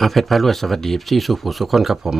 อาเพชรพารวยสวัสดีซี่สุผูสุคนครับผม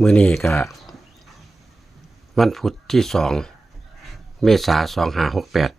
มื้อนี้ก็วันพุธที่สองเมษาสองหาหกแปด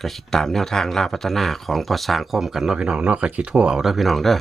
ก็คิดตามแนวทางลาพัฒนาของพอสร้างคมกันเนาะพี่น้องเนาะก็คิดทั่วเอาเด้อพี่น้องเด้อ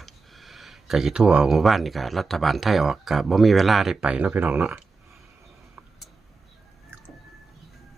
ก็คิดทั่วเอาหมู่บ้านนี่ก็รัฐบาลไทยออกก็บ่มีเวลาได้ไปเนาะพี่น้องเนาะ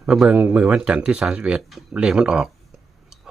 มาเบิ่งมือวันจันทร์ที่สามสิบเอ็ดเลขมันออก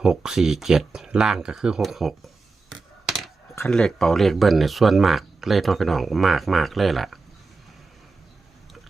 หกสี่เจ็ดล่างก็คือหกหกขั้นเลขเป่าเลขเบิ้ลเนี่ยส่วนมากเลขน้องพี่น้องมากมากเลยล่ะ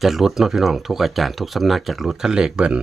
จะรุดน้องพี่น้องทุกอาจารย์ทุกสำนักจะรุดขั้นเลขเบิ้ล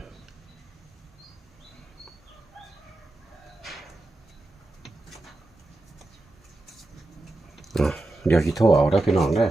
เดี๋ยวขีโทเอาแล้วพี่น้องเด้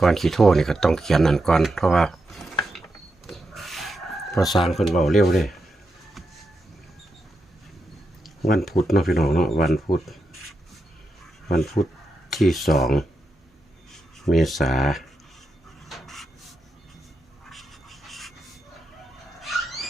ก่อนขีโทนี่ก็ต้องเขียนนั่นก่อนเพราะว่าพอสร้างคนเบาเร็วเด้ วันพุธเนาะพี่น้องเนาะวันพุธวันพุธที่สองเมษา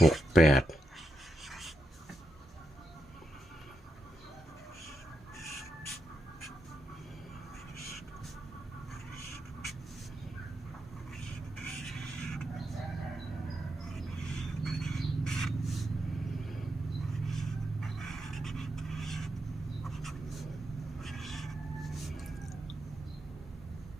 หกแปด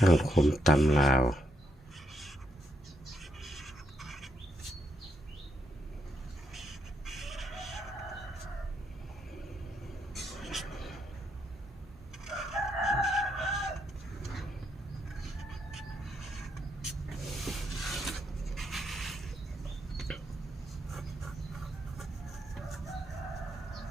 ช่างคมตำลาว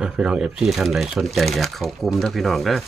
อะพี่น้องเอฟซีท่านใดสนใจอยากเข้ากลุ่มนะพี่น้องเด้อ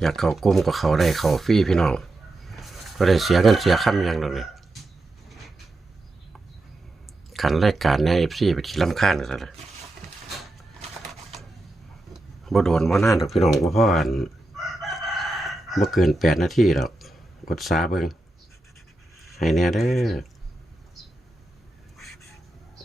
อยากเขากลุ่มก็เขาได้เขาฟรีพี่น้องก็ได้เสียเงินเสียค่ำอย่างเดียวนี่ขันรายการเนี่ยเอฟซีไปทีลำค้านกันซะเลยบ่โดนบ่นานดอกพี่น้องบ่พออันบ่เกินแปดนาทีหรอกกดซาเบิ่งให้แน่เด้อ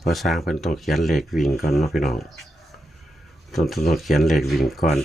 พอสร้างเพิ่นต้องเขียนเลขวิ่งก่อนเนาะพี่น้องต้องต้องเขียนเลขวิ่งก่อน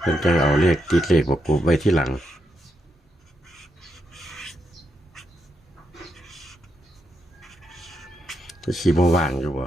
เพื่อจะเอาเลขติดเลขประกบไว้ที่หลัง จะขี่บว่างอยู่บ่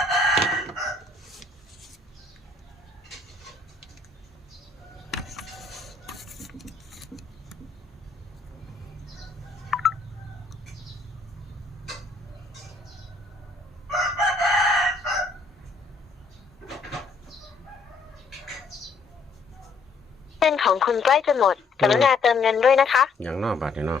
ของคุณใกล้จะหมดกรุณาเติมเงินด้วยนะคะ อย่างนอกบาทนี่เนาะ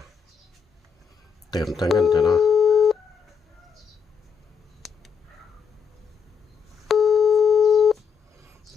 เติมตั้งเงินแต่เนาะ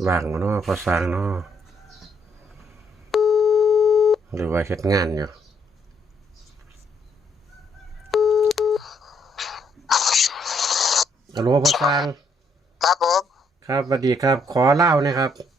ว่างมาเนาะพอสร้างเนาะหรือว่าเฮ็ดงานอยู่ฮัลโหลพ่อสร้าง ครับผม ครับสวัสดีครับ ขอเล่านะครับครับผม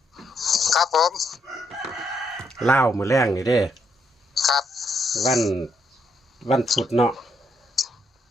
เล่ามือแรงนี่เด้ ครับ วันวันพุธเนาะ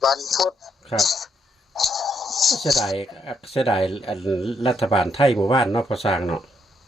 วันพุธครับเสียดายเสียดายอันรัฐบาลไทยหมู่บ้านเนาะพอสร้างเนาะ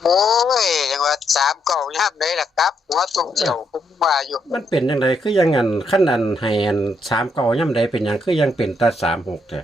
โอ้ยยังว่าสามเก่าย่ำเลยล่ะครับหัวตรงเจียวผมว่าอยู่มันเป็นยังไงคือยังอันขั้นอันให้อันสามเก่าย่ำใดเป็นหยังคือยังเป็นแตาสามหกแต่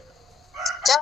จ้า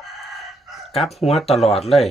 กลับหัวตลอดเลย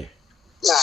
อะ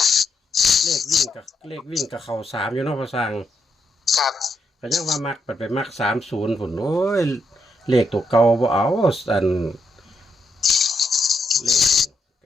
เลขวิ่งกับเลขวิ่งกับเขาสามอยู่เนาะพอสร้าง ครับก็ยังว่ามักไปไปมักสามศูนย์ผุนโอ้ยเลขตัวเก่าบ่เอาอันเลข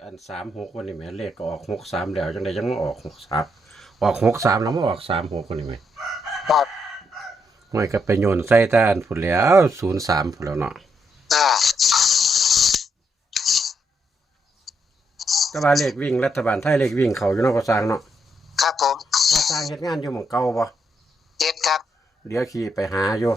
อันสามหกวันนี้แหมเลขก็ออกหกสามแล้วจังไดยังมาออกหกสามออกหกสามแล้วมาออกสามหกวันนี้ไหมครับไม่ก็ไปโยนใส่ต้านผุนแล้วศูนย์สามผุนแล้วเนาะอ่าก็ว่าเลขวิ่งรัฐบาลไทยเลขวิ่งเขาอยู่เนอกกระซังเนาะครับผมกระซังเฮ็ดงานอยู่หม่องเก่าบ่ เจ็ดครับ เดี๋ยวขี่ไปหาอยู่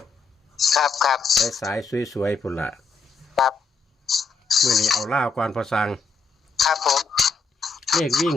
ครับครับไปสายสวยๆพุ่นละครับมื่อนี้เอาล่าวก่อนพอสั่งครับผมเลขวิ่ง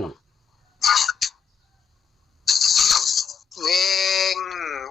วิ่ง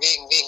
วิ่งวิ่ง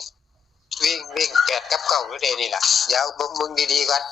วิ่งวิ่งแปดกับเก้าอยู่เดนี่ล่ะเดี๋ยวเบิ่งมึงดีๆก่อน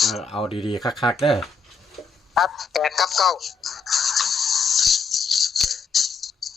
เออเอาดีๆคักๆเด้อครับแปดกับเก้า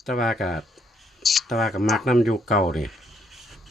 แตะว่ากับตะว่ากับมักน้ำอยู่เก่านี่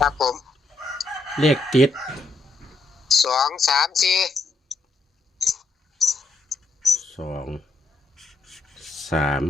ครับผมเลขติดสองสามสี่สองสาม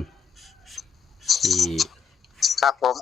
สี่ครับผม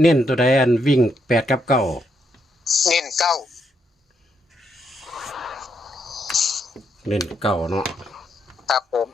เน้นตัวใดอันวิ่งแปดกับเก้าเน้นเก้าเล่นเก้าเนาะ ครับผม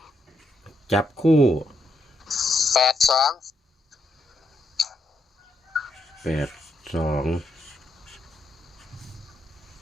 จับคู่แปดสองแปดสอง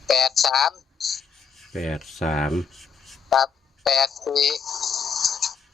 แปดสามแปดสามครับแปดสี่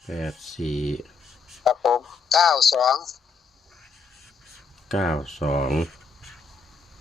แปดสี่ครับผมเก้าสองเก้าสอง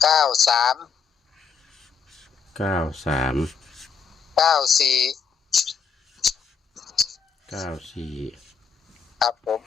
เก้าสามเก้าสามเก้าสี่ เก้าสี่ครับผม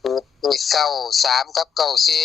คือคือเก้าสามกับเก้าสี่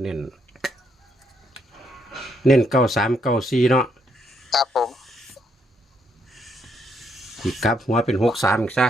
เน้นเน้นเก้าสามเก้าสี่เนาะครับผมอีกกลับหัวเป็นหกสามอีกซะ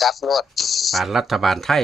กับรถปานรัฐบาลไทย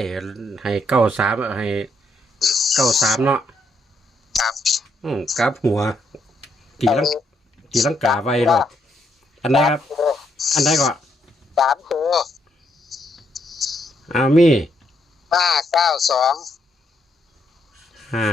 ให้เก้าสามให้เก้าสามเนาะครับอืมกลับหัวตีลังตีลังกาไว้เนาะอันไหนครับ อันไหนก็สามตัวเอามีห้าเก้าสองห้า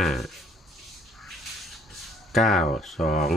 เก้าสอง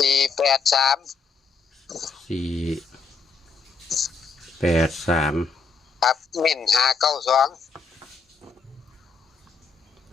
สี่แปดสามสี่แปดสามครับเม่นห้าเก้าสอง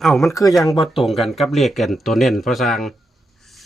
เอ้ามันคือยังบ่ตรงกันกับเลขกันตัวเน้นเพราะสร้าง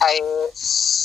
ไอ้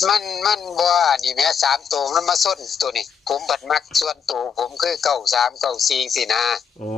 มันมันบ่อันนี่แม่สามตัวมันมาส้นตัวนี้ผมบัดมักส่วนตัวผมคือเก้าสามเก้าสี่สินะโอ้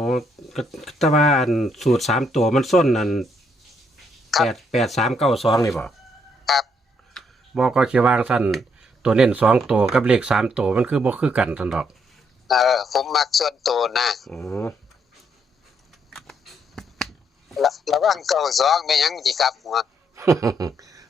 ก็แต่ว่าอันสูตรสามตัวมันส้นอันครัแปบดแปดสามเก้าสองนี่บ่ครับบอกก็คิดวางสั้นตัวเน้นสองตัวกับเลขสามตัวมันคือบ่คือกันสันดอกเออผมมักส่วนตัวนะอ๋อระระวังเก้าสองไม่ยังสิกลับหัว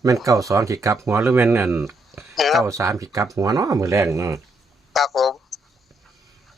แม่นเก้าสองขีดกลับ หัวหรือแม่นอันเออเก้าสามขีดกลับ หัวเนาะมือแรงเนาะครับผม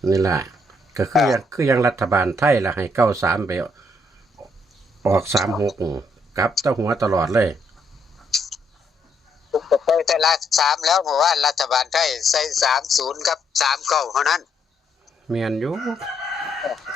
นี่แหละก็คือยังคือยังรัฐบาลไทยละให้เก้าสามไป ออกสามหกกลับเต้าหัวตลอดเลยผมก็ไปแต่ละสามแล้วเพราะว่ารัฐบาลไทยใส่สามศูนย์กับสามเก้าเท่านั้นเมียนอยู่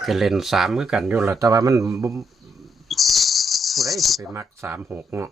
ก็เล่นสามคือกันอยู่ละแต่ว่ามันบ่ผู้ใดสิไปมักสามหกเนาะ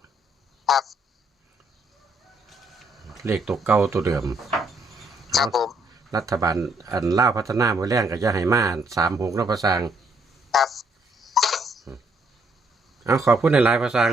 ครับ เลขตัวเก่าตัวเดิม ครับผม รัฐบาลอันล่าวพัฒนาเมื่อแรงก็จะให้มาสามหกเนาะพระสร้างครับ เอาขอบคุณในไลน์พระสร้าง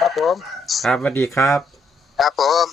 ครับผม ครับสวัสดีครับ ครับผม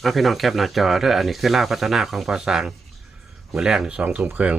เอาพี่น้องแคปหน้าจอเด้ออันนี้คือล่าวพัฒนาของพอสร้างเมื่อแรกนี่สองทุ่มเครื่อง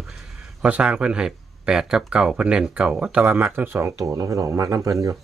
พอสร้างเพิ่นให้แปดกับเก่าเพิ่นเน้นเก่าแต่ว่ามักทั้งสองตัวเน้องพี่น้องมักน้ำเพิ่นอยู่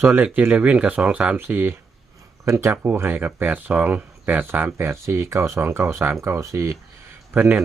ส่วนเลขจีเลวินกับสองสามสี่เพิ่นจับผู้ให้กับแปดสองแปดสามแปดสี่เก้าสองเก้าสามเก้าสี่เพิ่นเน้น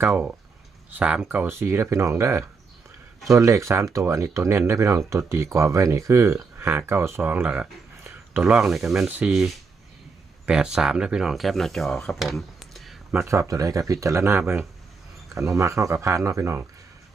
เก้าสามเก้าสี่แล้วพี่น้องเด้อส่วนเลขสามตัวอันนี้ตัวเน้นได้พี่น้องตัวตีกรอบไว้นี่คือหาเก้าสองแล้วก็ตัวล่องนี่ก็แมนสี่แปดสามนะพี่น้องแคปหน้าจอครับผม มักชอบตัวใดกับพิจารณาเบิ่งขันบ่มักเข้ากับพานเนาะพี่น้อง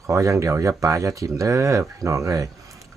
ขออย่างเดียวอย่าป่าอย่าถิ่มเด้อพี่น้องเอ้ย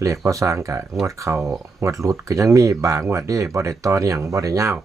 เรียกพอสร้างกะงวดเข่างวดหลุดก็ยังมีบางวดเด้บ่ได้ต่อเนียงบ่ได้ยาว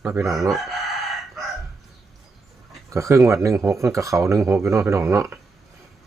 เนาะพี่น้องเนาะก็ครึ่งวดหนึ่งหกมันก็เขาหนึ่งหกอยู่เนาะพี่น้องเนาะ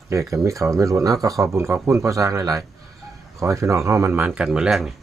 เรียกก็มีเขาไม่หลุดเอาก็ขอบุญขอบคุณพอสร้างหลายๆขอให้พี่น้องเฮามันมันกันเมื้อแรกนี่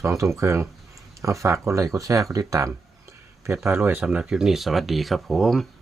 สองทุ่มครึ่องเอาฝากกดไลค์กดแชร์กดติดตามเพจพารวยสำหรับคลิปนี้สวัสดีครับผม